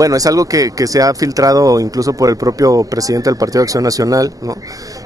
bueno, es algo que, se ha filtrado incluso por el propio presidente del Partido de Acción Nacional, ¿no?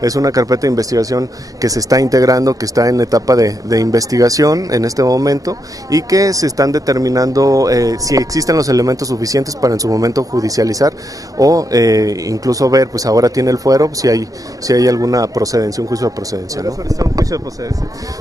Es una carpeta de investigación que se está integrando, que está en etapa de, de investigación en este momento y que se están determinando eh, si existen los elementos suficientes para en su momento judicializar o eh, incluso ver, pues ahora tiene el fuero, si hay, si hay alguna procedencia, un juicio de procedencia. ¿no?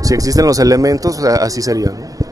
Si existen los elementos, así sería. ¿no?